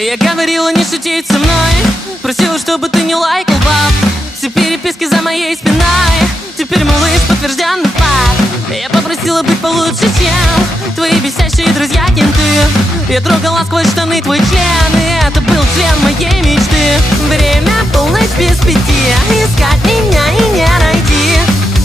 Я говорила не шутить со мной. Просила, чтобы ты не лайкал, баб Все переписки за моей спиной. Теперь малыш подтвержденный факт. Я попросила быть получше, чем Твои бесящие друзья кенты Я трогала сквозь штаны твой член. И это был член моей мечты. Время полночь без пяти. Искать меня и не найти.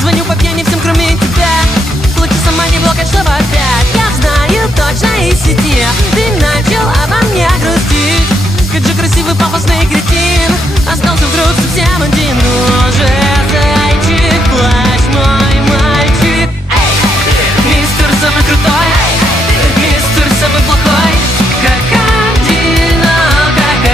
Звоню по пьяни всем, кроме тебя. Лучше сама не блокать, чтобы опять. Я знаю точно из сети. Ты начал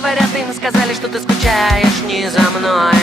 говорят, им сказали, что ты скучаешь не за мной.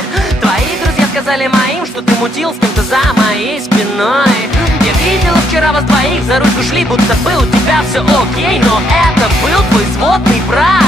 Твои друзья сказали моим, что ты мутил с кем-то за моей спиной. Я видела вчера вас двоих, за ручку шли, будто бы у тебя все окей Но это был твой сводный брат